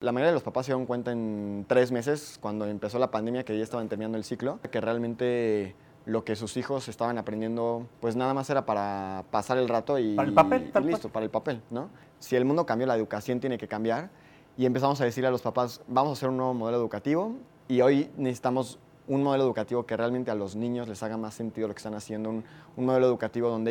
La mayoría de los papás se dieron cuenta en tres meses, cuando empezó la pandemia, que ya estaban terminando el ciclo, que realmente lo que sus hijos estaban aprendiendo, pues nada más era para pasar el rato y, Para el papel, y listo, para el papel, ¿no? Si el mundo cambió, la educación tiene que cambiar y empezamos a decirle a los papás, vamos a hacer un nuevo modelo educativo y hoy necesitamos un modelo educativo que realmente a los niños les haga más sentido lo que están haciendo, un, un modelo educativo donde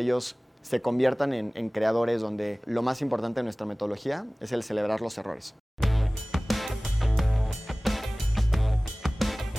ellos se conviertan en, en creadores, donde lo más importante de nuestra metodología es el celebrar los errores.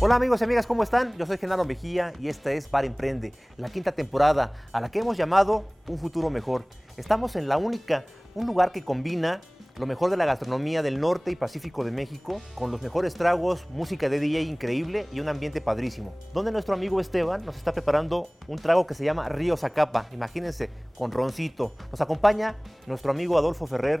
Hola amigos y amigas, ¿cómo están? Yo soy Genaro Mejía y esta es Bar Emprende, la quinta temporada a la que hemos llamado Un Futuro Mejor. Estamos en La Única, un lugar que combina lo mejor de la gastronomía del norte y pacífico de México, con los mejores tragos, música de DJ increíble y un ambiente padrísimo. Donde nuestro amigo Esteban nos está preparando un trago que se llama Río Zacapa, imagínense, con roncito. Nos acompaña nuestro amigo Adolfo Ferrer.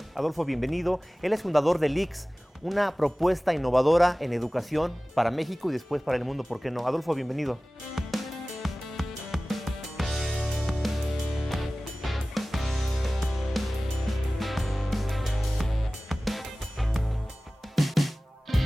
Adolfo, bienvenido. Él es fundador de Lix, una propuesta innovadora en educación para México y después para el mundo, ¿por qué no? Adolfo, bienvenido.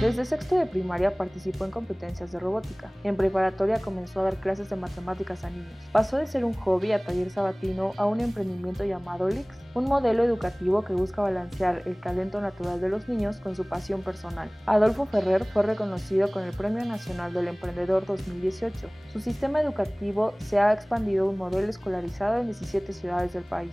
Desde sexto de primaria participó en competencias de robótica. En preparatoria comenzó a dar clases de matemáticas a niños. Pasó de ser un hobby a taller sabatino a un emprendimiento llamado Lix, un modelo educativo que busca balancear el talento natural de los niños con su pasión personal. Adolfo Ferrer fue reconocido con el Premio Nacional del Emprendedor 2018. Su sistema educativo se ha expandido a un modelo escolarizado en 17 ciudades del país,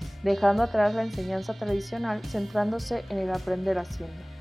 dejando atrás la enseñanza tradicional centrándose en el aprender haciendo.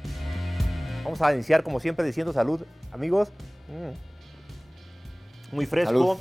Vamos a iniciar como siempre diciendo salud, amigos. Mm. Muy fresco, Salud.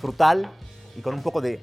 frutal y con un poco de,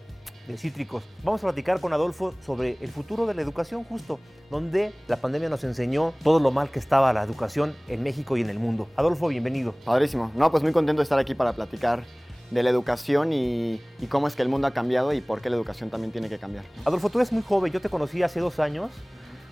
de cítricos. Vamos a platicar con Adolfo sobre el futuro de la educación justo, donde la pandemia nos enseñó todo lo mal que estaba la educación en México y en el mundo. Adolfo, bienvenido. Padrísimo. No, pues muy contento de estar aquí para platicar de la educación y, y cómo es que el mundo ha cambiado y por qué la educación también tiene que cambiar. Adolfo, tú eres muy joven, yo te conocí hace dos años,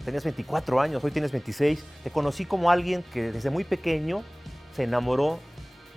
tenías 24 años, hoy tienes 26. Te conocí como alguien que desde muy pequeño se enamoró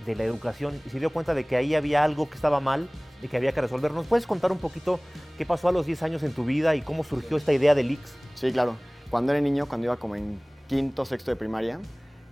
de la educación y se dio cuenta de que ahí había algo que estaba mal y que había que resolver. ¿Nos puedes contar un poquito qué pasó a los 10 años en tu vida y cómo surgió esta idea del Ix? Sí, claro. Cuando era niño, cuando iba como en quinto, sexto de primaria,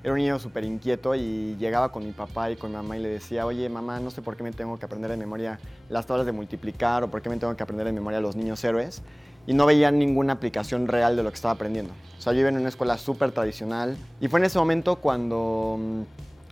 era un niño súper inquieto y llegaba con mi papá y con mi mamá y le decía, oye mamá, no sé por qué me tengo que aprender de memoria las tablas de multiplicar o por qué me tengo que aprender de memoria los niños héroes. Y no veía ninguna aplicación real de lo que estaba aprendiendo. O sea, yo iba en una escuela súper tradicional y fue en ese momento cuando mm,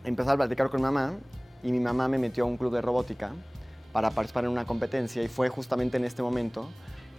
empecé a platicar con mi mamá y mi mamá me metió a un club de robótica para participar en una competencia y fue justamente en este momento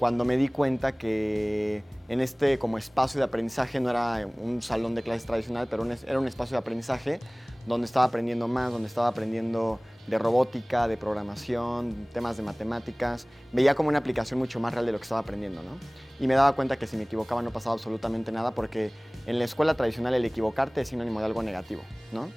cuando me di cuenta que en este como espacio de aprendizaje no era un salón de clases tradicional, pero era un espacio de aprendizaje donde estaba aprendiendo más, donde estaba aprendiendo de robótica, de programación, temas de matemáticas. Veía como una aplicación mucho más real de lo que estaba aprendiendo, ¿no? Y me daba cuenta que si me equivocaba no pasaba absolutamente nada porque en la escuela tradicional el equivocarte es sinónimo de algo negativo, ¿no?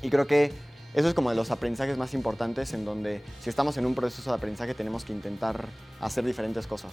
Y creo que eso es como de los aprendizajes más importantes en donde si estamos en un proceso de aprendizaje tenemos que intentar hacer diferentes cosas.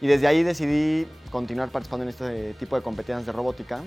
Y desde ahí decidí continuar participando en este tipo de competencias de robótica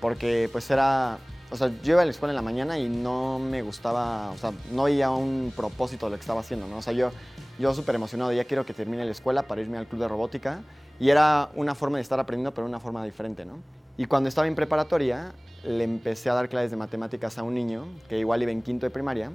porque pues era, o sea, yo iba a la escuela en la mañana y no me gustaba, o sea, no veía un propósito de lo que estaba haciendo, ¿no? O sea, yo, yo súper emocionado, ya quiero que termine la escuela para irme al club de robótica y era una forma de estar aprendiendo, pero una forma diferente, ¿no? Y cuando estaba en preparatoria, le empecé a dar clases de matemáticas a un niño que igual iba en quinto de primaria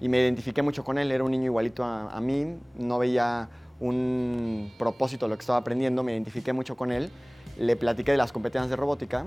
y me identifiqué mucho con él, era un niño igualito a, a mí, no veía un propósito lo que estaba aprendiendo, me identifiqué mucho con él, le platiqué de las competencias de robótica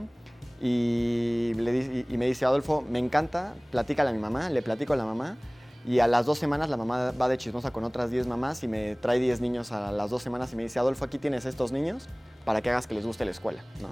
y, le di- y me dice, Adolfo, me encanta, platícale a mi mamá, le platico a la mamá y a las dos semanas la mamá va de chismosa con otras 10 mamás y me trae 10 niños a las dos semanas y me dice, Adolfo, aquí tienes estos niños para que hagas que les guste la escuela, ¿no?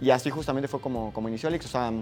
Y así justamente fue como, como inició Alex, o sea,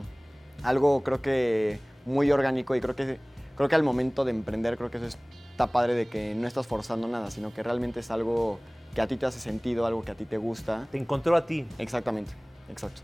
algo creo que muy orgánico y creo que, creo que al momento de emprender creo que eso está padre de que no estás forzando nada, sino que realmente es algo que a ti te hace sentido, algo que a ti te gusta. Te encontró a ti. Exactamente, exacto.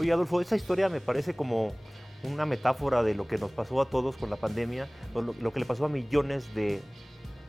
Oye, Adolfo, esta historia me parece como una metáfora de lo que nos pasó a todos con la pandemia, lo, lo que le pasó a millones de,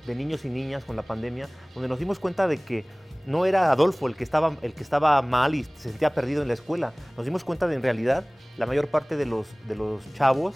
de niños y niñas con la pandemia, donde nos dimos cuenta de que no era Adolfo el que estaba, el que estaba mal y se sentía perdido en la escuela. Nos dimos cuenta de en realidad la mayor parte de los, de los chavos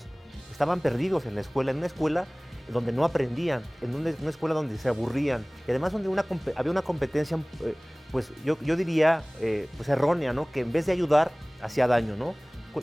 estaban perdidos en la escuela, en una escuela donde no aprendían, en una, escuela donde se aburrían y además donde una, había una competencia eh, pues yo, yo diría, eh, pues errónea, ¿no? Que en vez de ayudar, hacía daño, ¿no?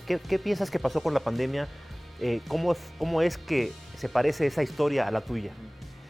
¿Qué, qué piensas que pasó con la pandemia? Eh, ¿cómo, ¿Cómo es que se parece esa historia a la tuya?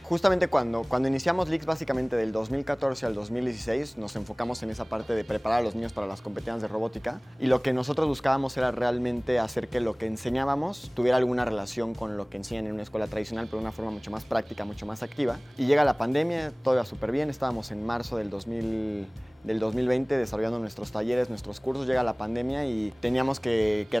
Justamente cuando, cuando iniciamos Leaks, básicamente del 2014 al 2016, nos enfocamos en esa parte de preparar a los niños para las competencias de robótica. Y lo que nosotros buscábamos era realmente hacer que lo que enseñábamos tuviera alguna relación con lo que enseñan en una escuela tradicional, pero de una forma mucho más práctica, mucho más activa. Y llega la pandemia, todo iba súper bien, estábamos en marzo del 2000 del 2020 desarrollando nuestros talleres, nuestros cursos, llega la pandemia y teníamos que, que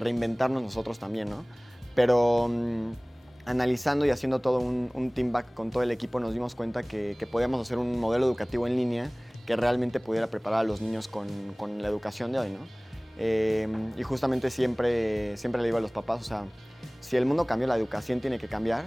reinventarnos nosotros también, ¿no? Pero mm, analizando y haciendo todo un, team back con todo el equipo, nos dimos cuenta que, podíamos hacer un modelo educativo en línea que realmente pudiera preparar a los niños con, la educación de hoy, ¿no? Em, y justamente siempre, siempre le digo a los papás, o sea, si el mundo cambió, la educación tiene que cambiar.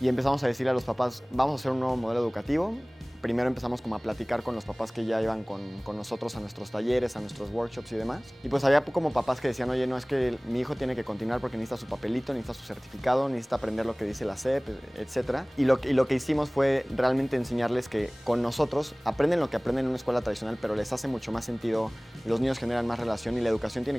Y empezamos a decirle a los papás, vamos a hacer un nuevo modelo educativo, primero empezamos como a platicar con los papás que ya iban con, con, nosotros a nuestros talleres, a nuestros workshops y demás. Y pues había como papás que decían, oye, no es que mi hijo tiene que continuar porque necesita su papelito, necesita su certificado, necesita aprender lo que dice la SEP, etc. Y lo, y lo que hicimos fue realmente enseñarles que con nosotros aprenden lo que aprenden en una escuela tradicional, pero les hace mucho más sentido, los niños generan más relación y la educación tiene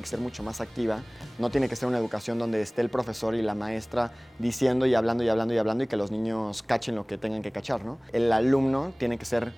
que ser mucho más activa. No tiene que ser una educación donde esté el profesor y la maestra diciendo y hablando y hablando y hablando y que los niños cachen lo que tengan que cachar, ¿no? El alumno tiene que ser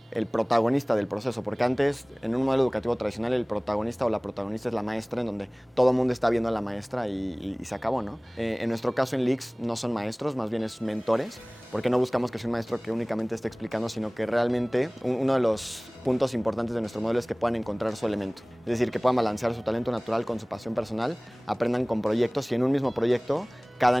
el protagonista del proceso, porque antes en un modelo educativo tradicional el protagonista o la protagonista es la maestra, en donde todo el mundo está viendo a la maestra y, se acabó, ¿no? Eh, en nuestro caso en Leaks no son maestros, más bien es mentores, porque no buscamos que sea un maestro que únicamente esté explicando, sino que realmente uno de los puntos importantes de nuestro modelo es que puedan encontrar su elemento, es decir, que puedan balancear su talento natural con su pasión personal, aprendan con proyectos y en un mismo proyecto cada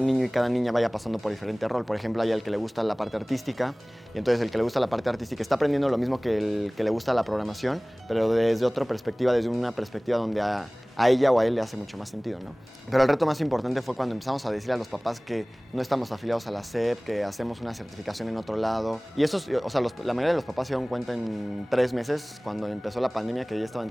niño y cada niña vaya pasando por diferente rol. Por ejemplo, hay el que le gusta la parte artística y entonces el que le gusta la parte artística está aprendiendo lo mismo que el que le gusta la programación, pero desde otra perspectiva, desde una perspectiva donde a, ella o a él le hace mucho más sentido, ¿no? Pero el reto más importante fue cuando empezamos a decirle a los papás que no estamos afiliados a la SEP, que hacemos una certificación en otro lado. Y eso, o sea, la mayoría de los papás se dieron cuenta en tres meses, cuando empezó la pandemia, que ya estaban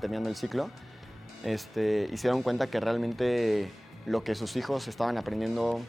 terminando el ciclo, este, y se dieron cuenta que realmente lo que sus hijos estaban aprendiendo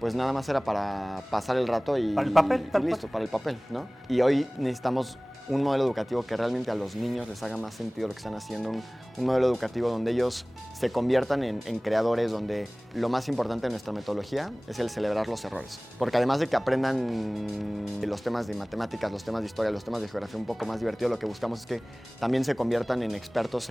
pues nada más era para pasar el rato y, ¿Para el papel, listo, para el papel, ¿no? Y hoy necesitamos un modelo educativo que realmente a los niños les haga más sentido lo que están haciendo, un, modelo educativo donde ellos se conviertan en, creadores, donde lo más importante de nuestra metodología es el celebrar los errores. Porque además de que aprendan los temas de matemáticas, los temas de historia, los temas de geografía un poco más divertido, lo que buscamos es que también se conviertan en expertos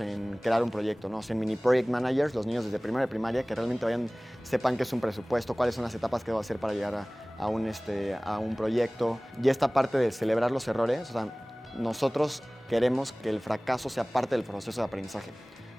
en crear un proyecto, ¿no? O sea, en mini project managers, los niños desde primaria y primaria, que realmente vayan, sepan qué es un presupuesto, cuáles son las etapas que debo hacer para llegar a, un, este, a un proyecto. Y esta parte de celebrar los errores, o sea, nosotros queremos que el fracaso sea parte del proceso de aprendizaje.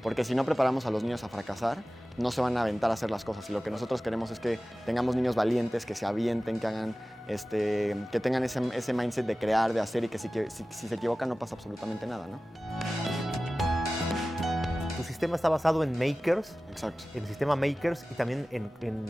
Porque si no preparamos a los niños a fracasar, no se van a aventar a hacer las cosas. Y lo que nosotros queremos es que tengamos niños valientes, que se avienten, que hagan, este, que tengan ese, mindset de crear, de hacer y que si, si, se equivocan no pasa absolutamente nada, ¿no? Sistema está basado en makers. Exacto. En el sistema makers y también en, en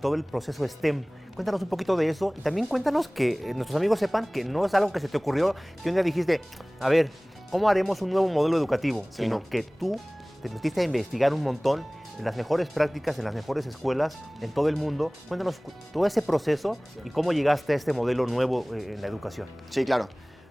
todo el proceso STEM. Cuéntanos un poquito de eso y también cuéntanos que eh, nuestros amigos sepan que no es algo que se te ocurrió, que un día dijiste, a ver, ¿cómo haremos un nuevo modelo educativo? Sino que tú te metiste a investigar un montón en las mejores prácticas, en las mejores escuelas en todo el mundo. Cuéntanos todo ese proceso y cómo llegaste a este modelo nuevo eh, en la educación. Sí, claro.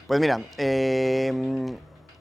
Pues mira, em,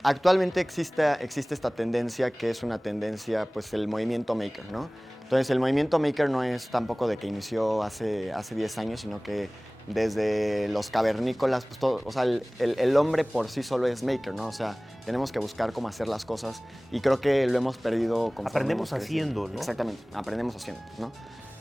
actualmente existe, existe esta tendencia que es una tendencia, pues el movimiento maker, ¿no? Entonces el movimiento maker no es tampoco de que inició hace, hace 10 años, sino que desde los cavernícolas, pues todo, o sea, el, hombre por sí solo es maker, ¿no? O sea, tenemos que buscar cómo hacer las cosas y creo que lo hemos perdido. Aprendemos haciendo, ¿no? Exactamente, aprendemos haciendo, ¿no?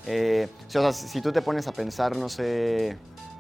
Eh, o sea, si tú te pones a pensar, no sé,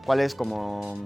cuál es como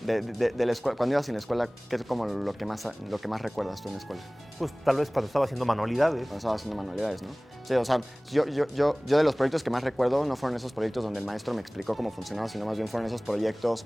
de, la escuela, cuando ibas en la escuela, ¿qué es como lo que, más, lo que más recuerdas tú en la escuela? Pues tal vez cuando estaba haciendo manualidades. Cuando estaba haciendo manualidades, ¿no? Sí, o sea, yo, yo, yo, yo de los proyectos que más recuerdo no fueron esos proyectos donde el maestro me explicó cómo funcionaba, sino más bien fueron esos proyectos,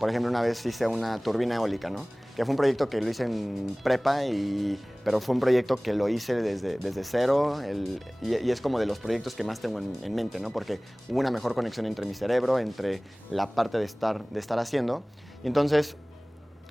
por ejemplo, una vez hice una turbina eólica, ¿no? Que fue un proyecto que lo hice en prepa, y, pero fue un proyecto que lo hice desde, desde cero el, y, es como de los proyectos que más tengo en, mente, ¿no? Porque hubo una mejor conexión entre mi cerebro, entre la parte de estar, de estar haciendo. Entonces,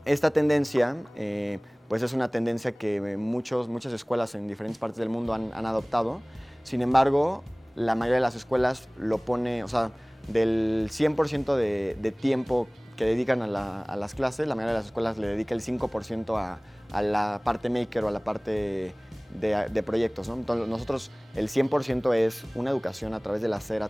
esta tendencia, eh, pues es una tendencia que muchos, muchas escuelas en diferentes partes del mundo han, adoptado. Sin embargo, la mayoría de las escuelas lo pone, o sea, del 100% de, de, tiempo que dedican a, las clases, la mayoría de las escuelas le dedica el 5% a, a, la parte maker o a la parte de, de proyectos. ¿no? Entonces nosotros el 100% es una educación a través del hacer, a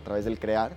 través del crear.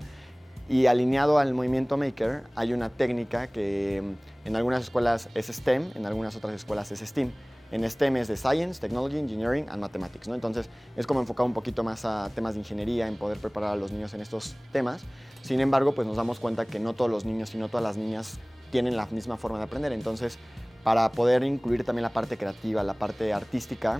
Y alineado al movimiento maker hay una técnica que mm, en algunas escuelas es STEM, en algunas otras escuelas es STEAM. En STEM es de Science, Technology, Engineering and Mathematics. ¿no? Entonces es como enfocado un poquito más a temas de ingeniería, en poder preparar a los niños en estos temas. Sin embargo, pues nos damos cuenta que no todos los niños y no todas las niñas tienen la misma forma de aprender. Entonces, para poder incluir también la parte creativa, la parte artística,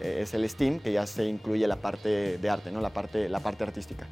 es el STEAM, que ya se incluye la parte de arte, ¿no? la, parte, la parte artística.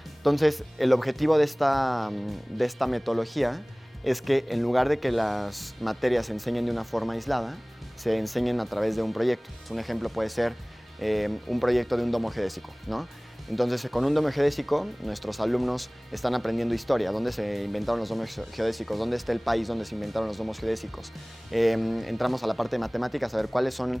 Entonces, el objetivo de esta, de esta metodología es que en lugar de que las materias se enseñen de una forma aislada, se enseñen a través de un proyecto. Un ejemplo puede ser eh, un proyecto de un domo geodésico, ¿no? Entonces, con un domo geodésico, nuestros alumnos están aprendiendo historia, dónde se inventaron los domos geodésicos, dónde está el país donde se inventaron los domos geodésicos. Em, entramos a la parte de matemáticas, a ver cuáles son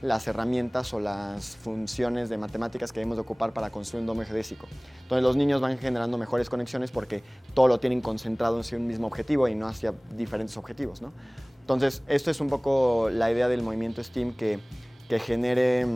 las herramientas o las funciones de matemáticas que debemos de ocupar para construir un domo geodésico. Entonces, los niños van generando mejores conexiones porque todo lo tienen concentrado en un mismo objetivo y no hacia diferentes objetivos. ¿no? Entonces, esto es un poco la idea del movimiento STEAM que, que genere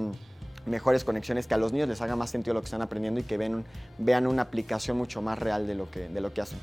mejores conexiones, que a los niños les haga más sentido lo que están aprendiendo y que ven, vean una aplicación mucho más real de lo que, de lo que hacen.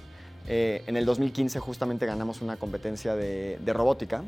Eh, en el 2015 justamente ganamos una competencia de, robótica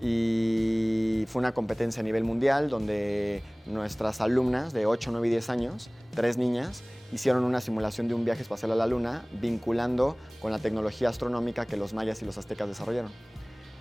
y fue una competencia a nivel mundial donde nuestras alumnas de 8, 9 y 10 años, tres niñas, hicieron una simulación de un viaje espacial a la Luna vinculando con la tecnología astronómica que los mayas y los aztecas desarrollaron.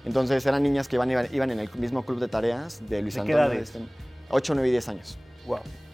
Entonces eran niñas que iban, iban, en el mismo club de tareas de Luis Antonio. ¿De 8, 9 y 10 años.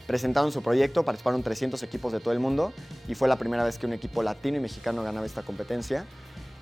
Presentaron su proyecto, participaron 300 equipos de todo el mundo y fue la primera vez que un equipo latino y mexicano ganaba esta competencia.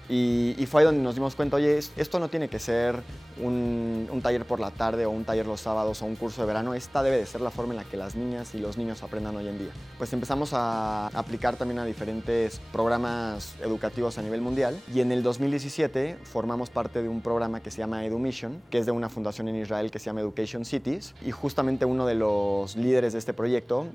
Y, fue ahí donde nos dimos cuenta, oye, esto no tiene que ser un, taller por la tarde o un taller los sábados o un curso de verano, esta debe de ser la forma en la que las niñas y los niños aprendan hoy en día. Pues empezamos a aplicar también a diferentes programas educativos a nivel mundial y en el 2017 formamos parte de un programa que se llama EduMission, que es de una fundación en Israel que se llama Education Cities y justamente uno de los líderes de este proyecto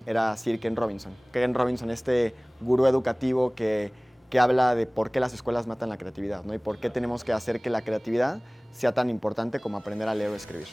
era Sir Ken Robinson. Ken Robinson, este gurú educativo que que habla de por qué las escuelas matan la creatividad ¿no? y por qué tenemos que hacer que la creatividad sea tan importante como aprender a leer o escribir.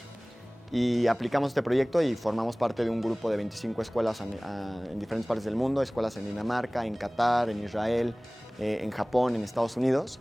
Y aplicamos este proyecto y formamos parte de un grupo de 25 escuelas en, diferentes partes del mundo, escuelas en Dinamarca, en Qatar, en Israel, eh, en Japón, en Estados Unidos.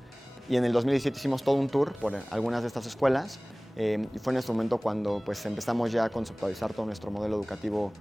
Y en el 2017 hicimos todo un tour por algunas de estas escuelas eh, y fue en este momento cuando pues, empezamos ya a conceptualizar todo nuestro modelo educativo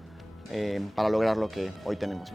eh, para lograr lo que hoy tenemos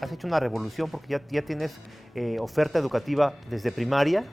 has hecho una revolución porque ya, ya tienes eh, oferta educativa desde primaria,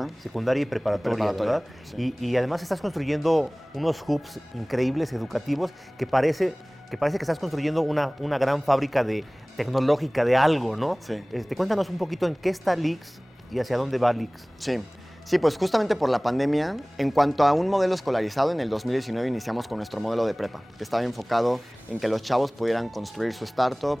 secundaria y preparatoria, ¿verdad? Y, además estás construyendo unos hubs increíbles educativos que parece que parece que estás construyendo una, una gran fábrica de tecnológica de algo, ¿no? Sí. Este, cuéntanos un poquito en qué está Lix y hacia dónde va Lix. Sí. Sí, pues justamente por la pandemia, en cuanto a un modelo escolarizado, en el 2019 iniciamos con nuestro modelo de prepa, que estaba enfocado en que los chavos pudieran construir su startup,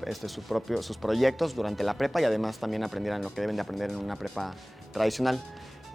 este, su sus proyectos durante la prepa y además también aprendieran lo que deben de aprender en una prepa tradicional.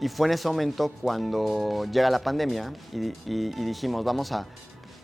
Y fue en ese momento cuando llega la pandemia y, dijimos, vamos a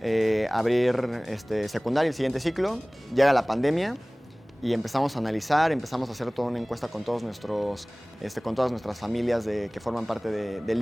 eh, abrir este, secundaria, el siguiente ciclo, llega la pandemia y empezamos a analizar, empezamos a hacer toda una encuesta con, todos nuestros, este, con todas nuestras familias que forman parte de, de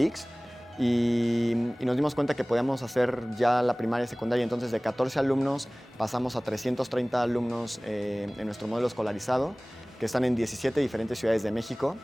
y, nos dimos cuenta que podíamos hacer ya la primaria y secundaria, entonces de 14 alumnos pasamos a 330 alumnos eh, en nuestro modelo escolarizado, que están en 17 diferentes ciudades de México.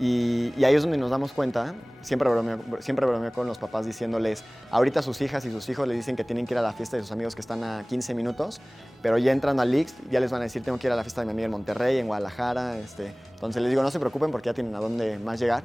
Y, ahí es donde nos damos cuenta, siempre bromeo, siempre bromeo con los papás diciéndoles, ahorita sus hijas y sus hijos les dicen que tienen que ir a la fiesta de sus amigos que están a 15 minutos, pero ya entran al Lix, ya les van a decir, tengo que ir a la fiesta de mi amiga en Monterrey, en Guadalajara. Este. Entonces les digo, no se preocupen porque ya tienen a dónde más llegar.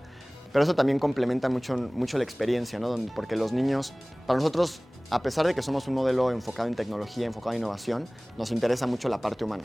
Pero eso también complementa mucho, mucho la experiencia, ¿no? porque los niños, para nosotros, a pesar de que somos un modelo enfocado en tecnología, enfocado en innovación, nos interesa mucho la parte humana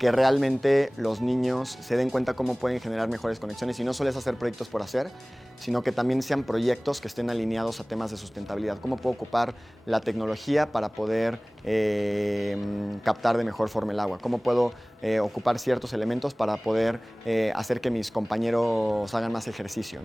que realmente los niños se den cuenta cómo pueden generar mejores conexiones y no solo es hacer proyectos por hacer, sino que también sean proyectos que estén alineados a temas de sustentabilidad. ¿Cómo puedo ocupar la tecnología para poder eh, captar de mejor forma el agua? ¿Cómo puedo eh, ocupar ciertos elementos para poder eh, hacer que mis compañeros hagan más ejercicio?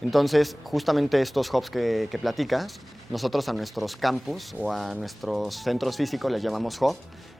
Entonces, justamente estos hubs que, que platicas, nosotros a nuestros campus o a nuestros centros físicos les llamamos hub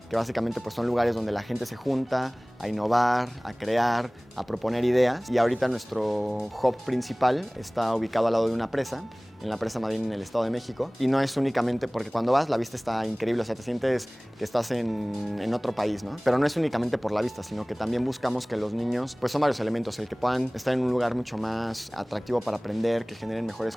que básicamente pues, son lugares donde la gente se junta a innovar, a crear, a proponer ideas. Y ahorita nuestro hub principal está ubicado al lado de una presa en la presa Madín en el Estado de México. Y no es únicamente porque cuando vas la vista está increíble, o sea, te sientes que estás en, en, otro país, ¿no? Pero no es únicamente por la vista, sino que también buscamos que los niños, pues son varios elementos, el que puedan estar en un lugar mucho más atractivo para aprender, que generen mejores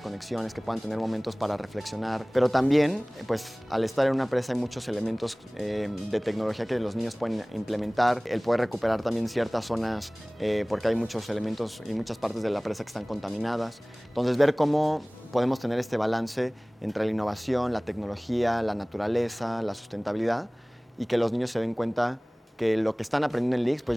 conexiones, que puedan tener momentos para reflexionar. Pero también, pues al estar en una presa hay muchos elementos eh, de tecnología que los niños pueden implementar, el poder recuperar también ciertas zonas, eh, porque hay muchos elementos y muchas partes de la presa que están contaminadas. Entonces, ver cómo podemos tener este balance entre la innovación, la tecnología, la naturaleza, la sustentabilidad y que los niños se den cuenta que lo que están aprendiendo en LIX pues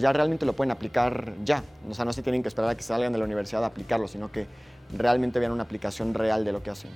ya realmente lo pueden aplicar ya. O sea, no se tienen que esperar a que salgan de la universidad a aplicarlo, sino que realmente vean una aplicación real de lo que hacen.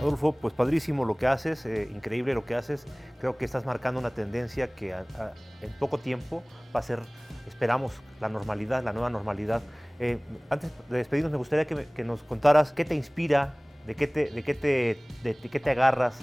Adolfo, pues padrísimo lo que haces, eh, increíble lo que haces. Creo que estás marcando una tendencia que en poco tiempo va a ser, esperamos, la normalidad, la nueva normalidad. Eh, antes de despedirnos, me gustaría que, nos contaras qué te inspira, de qué te, de qué te, de, qué te agarras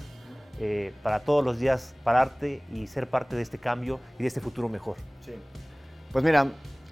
eh, para todos los días pararte y ser parte de este cambio y de este futuro mejor. Sí. Pues mira,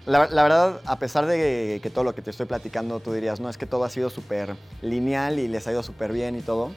la, verdad, a pesar de que, todo lo que te estoy platicando, tú dirías, no, es que todo ha sido súper lineal y les ha ido súper bien y todo.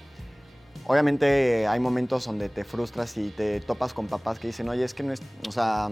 Obviamente hay momentos donde te frustras y te topas con papás que dicen, oye, es que no es, o sea,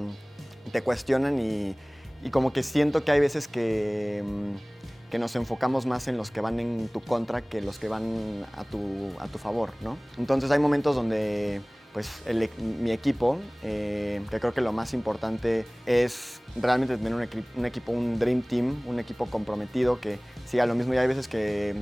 te cuestionan y y como que siento que hay veces que, mm, que, nos enfocamos más en los que van en tu contra que los que van a tu, a tu favor, ¿no? Entonces hay momentos donde pues e, mi equipo, eh, que creo que lo más importante es realmente tener un, un, equipo, un dream team, un equipo comprometido que siga lo mismo. Y hay veces que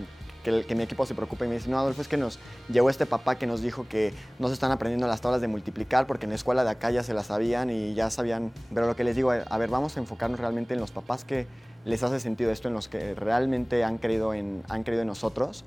que, mi equipo se preocupe y me dice, no, Adolfo, es que nos llegó este papá que nos dijo que no se están aprendiendo las tablas de multiplicar porque en la escuela de acá ya se las sabían y ya sabían, pero lo que les digo, a ver, vamos a enfocarnos realmente en los papás que les hace sentido esto, en los que realmente han creído en, han creído en nosotros.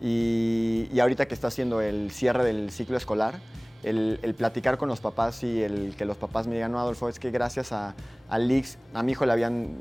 Y, y ahorita que está haciendo el cierre del ciclo escolar, el, platicar con los papás y el que los papás me digan, no, Adolfo, es que gracias a, a Lix, a mi hijo le habían,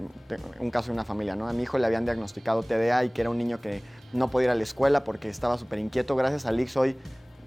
un caso de una familia, ¿no? A mi hijo le habían diagnosticado TDA y que era un niño que no podía ir a la escuela porque estaba súper inquieto. Gracias a Lix hoy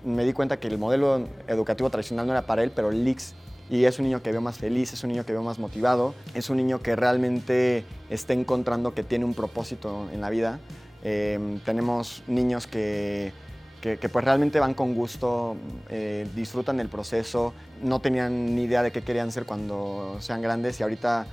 me di cuenta que el modelo educativo tradicional no era para él, pero Lix y es un niño que veo más feliz, es un niño que veo más motivado, es un niño que realmente está encontrando que tiene un propósito en la vida. Eh, tenemos niños que que, pues realmente van con gusto, eh, disfrutan el proceso, no tenían ni idea de qué querían ser cuando sean grandes y ahorita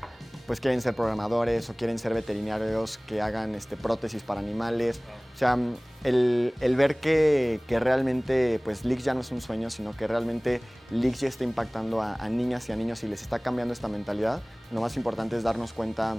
pues quieren ser programadores o quieren ser veterinarios que hagan este, prótesis para animales. O sea, el, ver que, realmente pues Lix ya no es un sueño, sino que realmente Lix ya está impactando a, a, niñas y a niños y les está cambiando esta mentalidad, lo más importante es darnos cuenta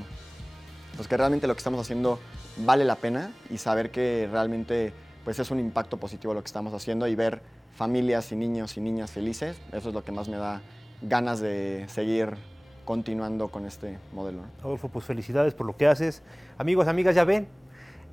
pues que realmente lo que estamos haciendo vale la pena y saber que realmente pues es un impacto positivo lo que estamos haciendo y ver familias y niños y niñas felices, eso es lo que más me da ganas de seguir continuando con este modelo. Adolfo, pues felicidades por lo que haces. Amigos, amigas, ya ven,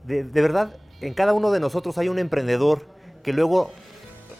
de, verdad, en cada uno de nosotros hay un emprendedor que luego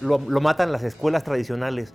lo, lo matan las escuelas tradicionales.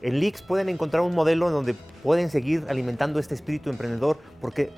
En Lix pueden encontrar un modelo donde pueden seguir alimentando este espíritu emprendedor, porque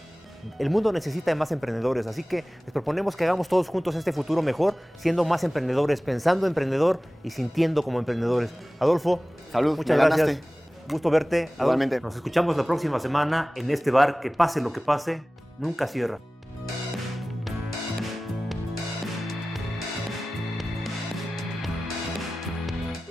el mundo necesita de más emprendedores, así que les proponemos que hagamos todos juntos este futuro mejor, siendo más emprendedores, pensando emprendedor y sintiendo como emprendedores. Adolfo, salud, muchas gracias. Gusto verte. Igualmente. Nos escuchamos la próxima semana en este bar que pase lo que pase, nunca cierra.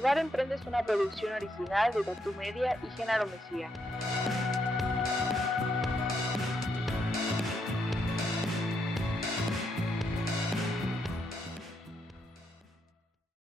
Bar Emprende es una producción original de Tatu Media y Genaro Mesía.